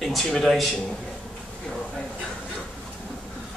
intimidation, I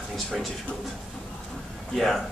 think it's very difficult. Yeah,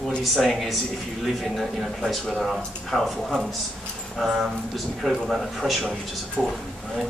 what he's saying is if you live in a, in a place where there are powerful hunts, um, there's an incredible amount of pressure on you to support them, right?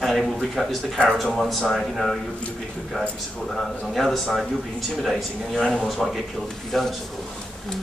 And it will become, there's the carrot on one side, you know, you'll, you'll be a good guy if you support the hunters. On the other side, you'll be intimidating and your animals might get killed if you don't support them.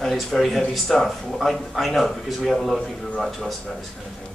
And it's very heavy stuff. Well, I, I know, because we have a lot of people who write to us about this kind of thing.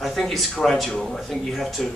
I think it's gradual. I think you have to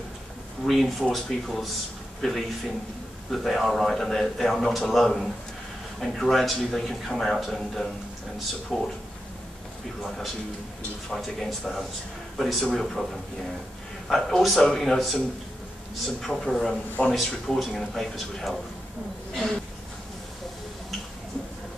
reinforce people's belief in that they are right and they are not alone. And gradually they can come out and, um, and support people like us who, who fight against the hunts. But it's a real problem, yeah. Uh, also, you know, some, some proper um, honest reporting in the papers would help.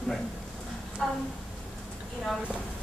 Right. Um, you know,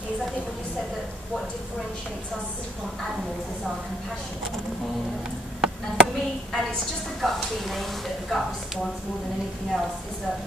is I think when you said that what differentiates us from animals is our compassion. Mm. And for me, and it's just a gut feeling, that the gut response more than anything else, is that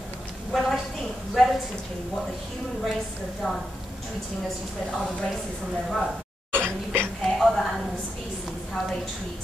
when I think relatively what the human race have done, treating, as you said, other races on their own, and you compare other animal species, how they treat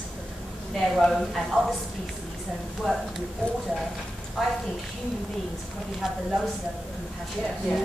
their own and other species and work with order, I think human beings probably have the lowest level of compassion. Yeah.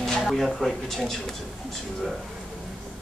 Yeah. We have great potential to, to, uh,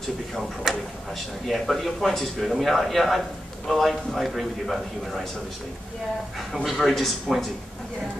to become properly compassionate. Yeah, but your point is good. I mean, I, yeah, I, well, I, I agree with you about the human race, obviously. Yeah. We're very disappointing. Yeah.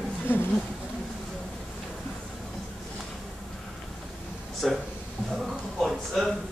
so, I have a couple of points. Um,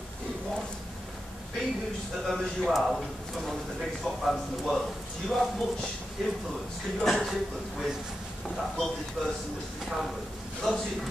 being who's um, as you are, one of the biggest rock bands in the world, do you have much influence? Can you have much influence with that lovely person, Mr. Cameron? Obviously,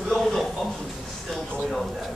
we all know hunting is still going on now.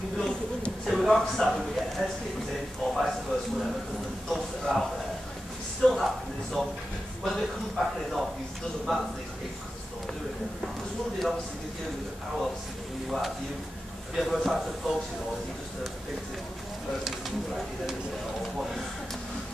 People say we're not stopping, we get heads kicked in, or vice versa, whatever, because the dogs that are out there. It's still happening, so whether it comes back in or not, it doesn't matter to these people because they're still doing it. I was wondering, obviously, with you, with the power, obviously, where you are, do you, have you ever tried to approach it, or is he just a victim person who's like it, or what is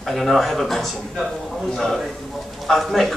I don't know, I haven't met him. no, I was No. what, what, I've met-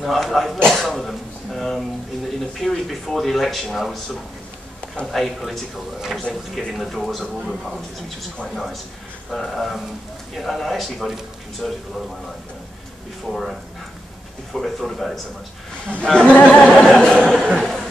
No, I've, I've met some of them. Um, in, the, in the period before the election, I was sort of kind of apolitical, and I was able to get in the doors of all the parties, which was quite nice. But um, and I actually voted Conservative a lot of my life, you know, before uh, before I thought about it so much. Um,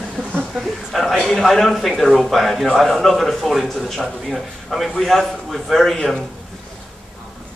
I, you know, I don't think they're all bad. You know, I, I'm not going to fall into the trap of you know. I mean, we have we're very um,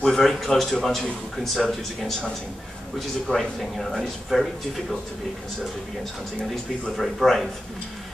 we're very close to a bunch of people conservatives against hunting, which is a great thing, you know, and it's very difficult to be a conservative against hunting, and these people are very brave.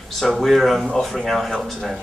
So we're um, offering our help to them,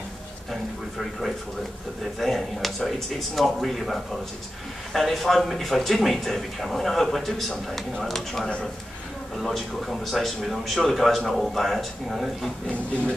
and we're very grateful that, that they're there, you know. So it's, it's not really about politics. And if I if I did meet David Cameron, I, hope I do someday, you know, I will try and have a, a logical conversation with him. I'm sure the guy's not all bad, you know. In, in, the,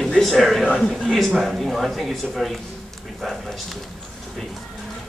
in this area, I think he is bad, you know. I think it's a very, very bad place to, to be.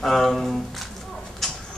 Um,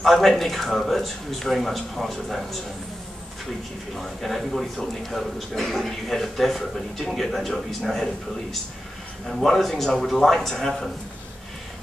I met Nick Herbert, who's very much part of that um, clique, if you like, and everybody thought Nick Herbert was going to be the new head of DEFRA, but he didn't get that job, he's now head of police. And one of the things I would like to happen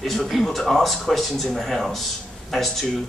is for people to ask questions in the House as to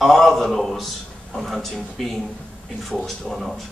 are the laws on hunting being enforced or not?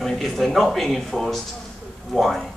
I mean, if they're not being enforced, why?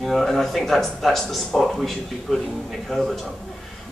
You know, and I think that's, that's the spot we should be putting Nick Herbert on.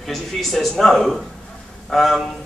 Because if he says no, um,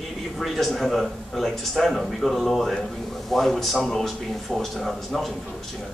he, really doesn't have a, a, leg to stand on. We've got a law there. Why would some laws be enforced and others not enforced? You know,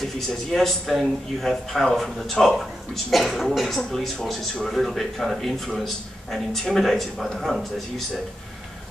if he says yes, then you have power from the top, which means that all these police forces who are a little bit kind of influenced and intimidated by the hunt, as you said,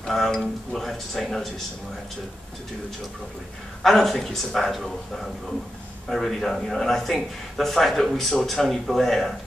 um, will have to take notice and will have to, to do the job properly. I don't think it's a bad law, the hunt law. I really don't. You know, and I think the fact that we saw Tony Blair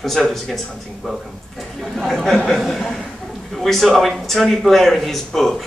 Conservatives Against Hunting, welcome. we saw, I mean, Tony Blair in his book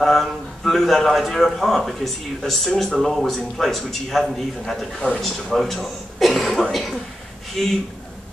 um, blew that idea apart because he, as soon as the law was in place, which he hadn't even had the courage to vote on, either way, he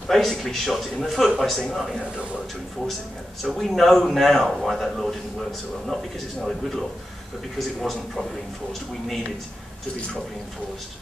basically shot it in the foot by saying, oh, you know, don't bother to enforce it. So we know now why that law didn't work so well, not because it's not a good law, but because it wasn't properly enforced. We need it to be properly enforced.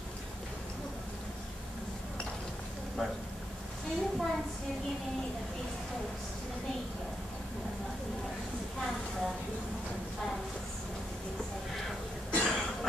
Do you fancy giving these talks to the media?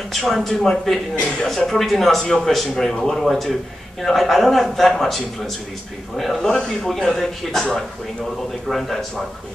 I try and do my bit in the media. So I probably didn't answer your question very well. What do I do? you know, I, I, don't have that much influence with these people. a lot of people, you know, their kids like Queen or, or their granddads like Queen.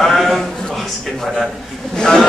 um, oh, it's getting like that. Um,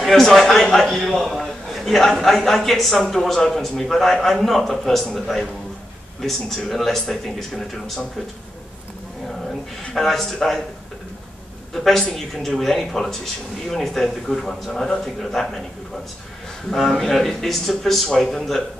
you know, so I, I, I yeah, I, I, get some doors open to me, but I, I'm not the person that they will listen to unless they think it's going to do them some good. You know, and, and I, I, the best thing you can do with any politician, even if they're the good ones, and I don't think there are that many good ones, um, you know, is to persuade them that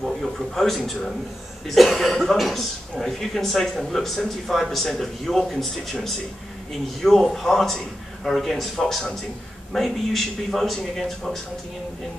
what you're proposing to them is going to get them votes. You know, if you can say to them, look, 75% of your constituency in your party are against fox hunting, maybe you should be voting against fox hunting in, in,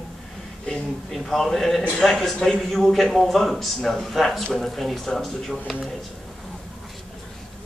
in, in Parliament, and in that case, maybe you will get more votes. Now, that's when the penny starts to drop in their heads.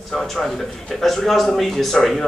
So I try and do that. As regards the media, sorry, you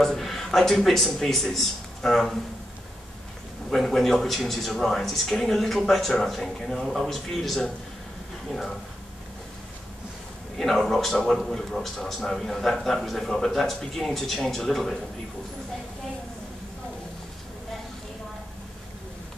I do bits and pieces. Um, when, when the opportunities arise. It's getting a little better, I think. You know, I was viewed as a, you know, you know, a rock star. What, do rock stars know? You know, that, that was there for, but that's beginning to change a little bit, and people.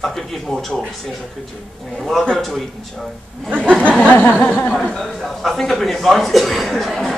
I could give more talks, yes I could do. Yeah. Well, I'll go to Eton, shall I? I think I've been invited to Eton.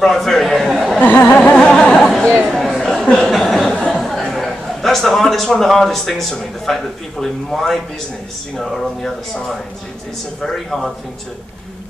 Ferry, yeah. yeah. That's the hard, It's one of the hardest things for me, the fact that people in my business, you know, are on the other side. It, it's a very hard thing to,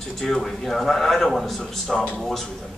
to deal with, you know, and I, I, don't want to sort of start wars with them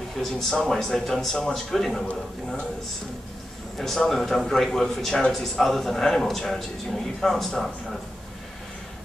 because in some ways they've done so much good in the world, you know. you know, some of them have done great work for charities other than animal charities, you know. You can't start kind of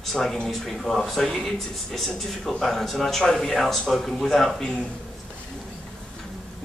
slagging these people off. So you, it's, it's a difficult balance, and I try to be outspoken without being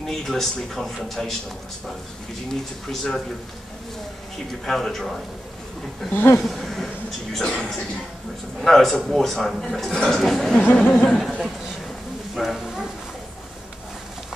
needlessly confrontational, I suppose, because you need to preserve your keep your powder dry. to use a painting. No, it's a wartime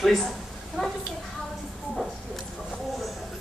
Please. Can I just say how it is for all of us?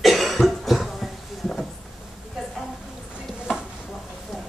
because MPs do listen to what they say.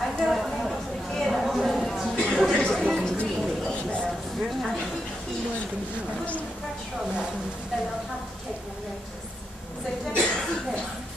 I know I'm to hear that and if you keep putting pressure on them, then they'll have to take their notice. So don't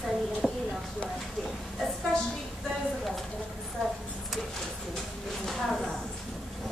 sending an email to your MP, especially those of us in a conservative constituency is paramount.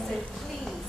So please,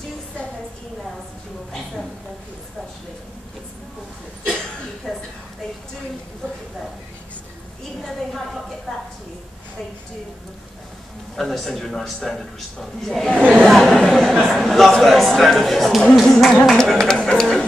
do send those emails to your conservative MP especially. It's important because they do look at them. Even though they might not get back to you, they do look at them. And they send you a nice standard response. Yeah. Love that standard response.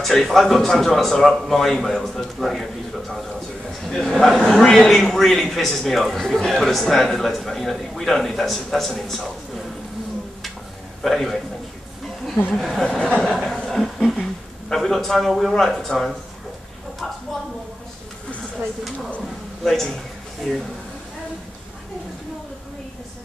I tell you, if I've got time to answer my emails, the bloody MP's got time to answer it. That really, really pisses me off. People put a standard letter back. You know, we don't need that. That's an insult. But anyway, thank you. Have we got time? Are we all right for time? Well, perhaps one more question. Lady, you. Um, I think we can all agree there's a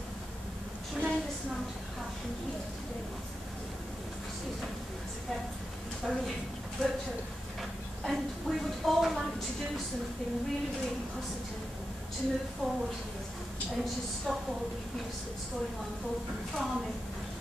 tremendous amount of passion here today. Excuse me. Sorry. But, uh, and we would all like to do something really, really positive to move forward here and to stop all the abuse that's going on both in farming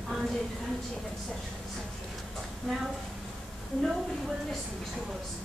and in hunting, etc., etc. Now, nobody will listen to us.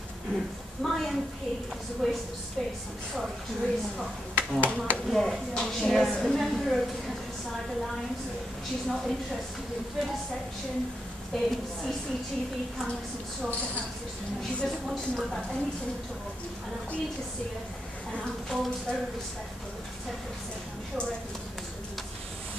My MP is a waste of space, I'm sorry, Theresa Coffey. Mm. Yeah. She is a member of the Countryside Alliance. She's not interested in vivisection, in CCTV cameras and slaughterhouses. She doesn't want to know about anything at all. And I've been to see her, and I'm always very respectful, etc., etc. I'm sure everyone is.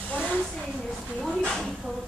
What I'm saying is the only people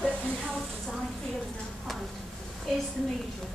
that can help us, I feel, in our fight is the media.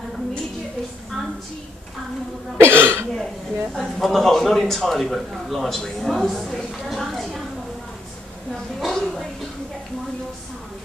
And the media is anti-animal rights. yeah. yeah. On the whole, not entirely, but largely. Yeah. Mostly, they're anti-animal rights. Now, the only way you can get them on your side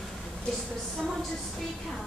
is for someone to speak out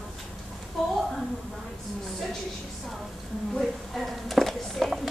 for animal rights, mm. such as yourself, mm. with um, the same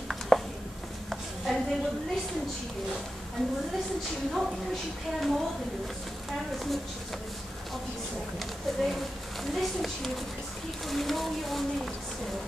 and they will listen to you, and will listen to you not because you care more than us, you care as much as us, obviously, but they will listen to you because people know your needs still.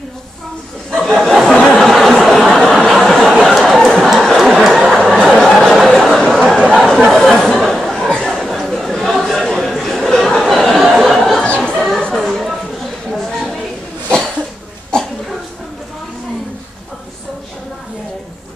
You know, from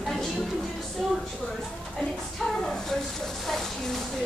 and you can do so much for us. And it's terrible for us to expect you to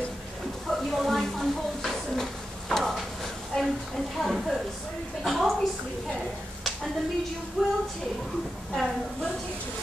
put your life on hold to some part and, and help us. But you obviously care, and the media will take, um, will take you.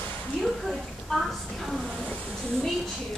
You could ask Cameron to meet you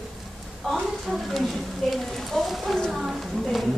on the television an open live thing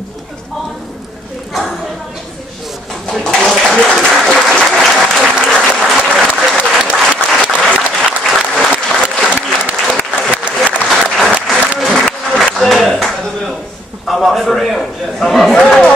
on the underlying I'm up for it. I'm up for it.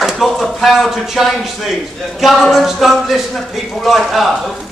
They've got the power to change things. Governments don't listen to people like us.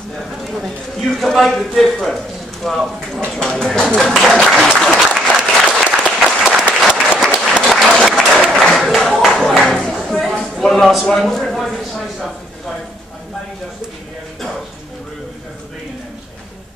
You can make the difference. Well, One last one. I wonder if I could say something, because I, I may just be the only person in the room who's ever been an MP.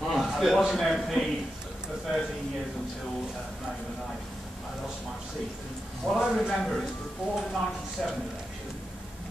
I was an MP for 13 years until uh, May when I, I lost my seat. And what I remember is before the 97 election,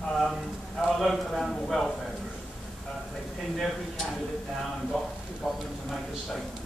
um, our local animal welfare group, uh, they pinned every candidate down and got, got them to make a statement.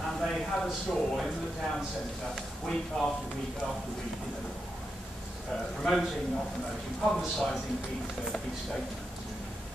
And they had a stall in the town centre week after week after week, you know, uh, promoting, not promoting, publicising these, uh, these statements.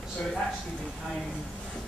So it actually became,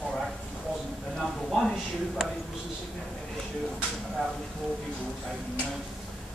or actually wasn't the number one issue, but it was a significant issue about which more people were taking note.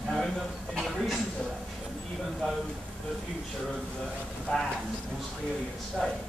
Now, in the, in the recent election, even though the future of the, of the ban was clearly at stake,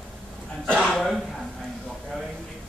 until your own campaign got going, it,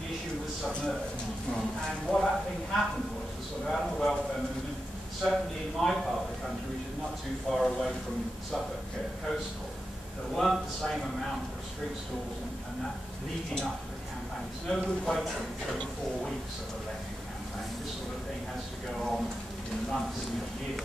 the issue was submerged. And what I think happened was the sort of animal welfare movement, certainly in my part of the country, which is not too far away from Suffolk uh, coastal, there weren't the same amount of street stalls and, and that leading up to the campaign. It's no good waiting three four weeks of a election campaign. This sort of thing has to go on in months and years.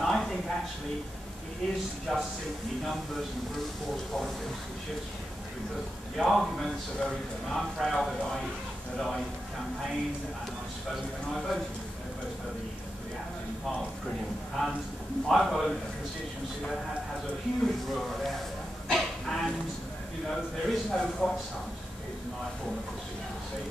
And I think actually it is just simply numbers and brute force politics which shifts because the arguments are very good. And I'm proud that I that I campaigned and I spoke and I voted voted for the for the acting parliament. Brilliant. And I've got a constituency that ha- has a huge rural area, and you know there is no fox hunt in my former constituency,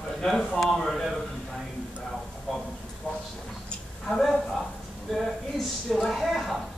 but no farmer had ever complained about problems with foxes. However, there is still a hare hunt.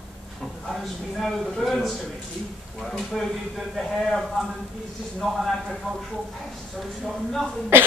And as we know, the Burns Committee concluded that the hare um, is just not an agricultural pest, so it's got nothing to do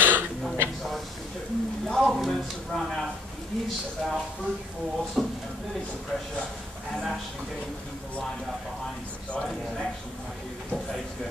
with it. The arguments have run out. It is about brute force and political pressure and actually getting people lined up behind it. So I think it's an excellent idea to take the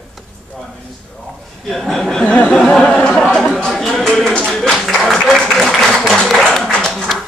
Prime Minister on.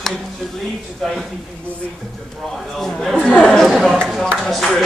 Should, should leave today thinking we'll leave it to Brian. That's true.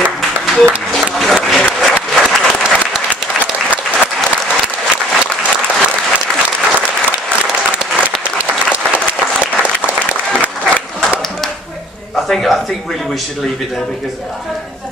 I think I think really we should leave it there because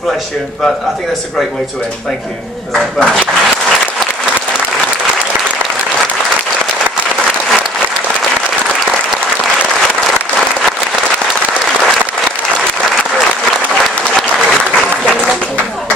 bless you. But I think that's a great way to end. Thank you. for that. But-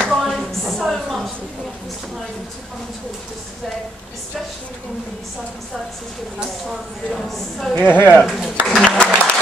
Brian so much for giving up his time to come and talk to us today, especially in the circumstances with this time of year. So here.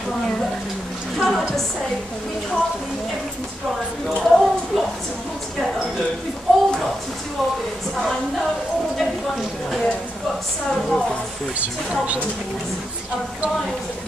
Can I just say, we can't leave everything to Brian. We've all got to pull together. We've all got to do our bits. And I know all everybody here has worked so hard to help us with this. And Brian was a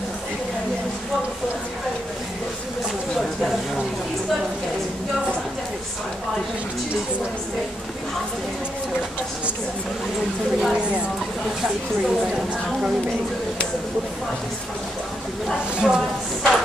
wonderful and very, very good for us to work together. Please don't forget to go to the deputy site by Tuesday, Wednesday. We have to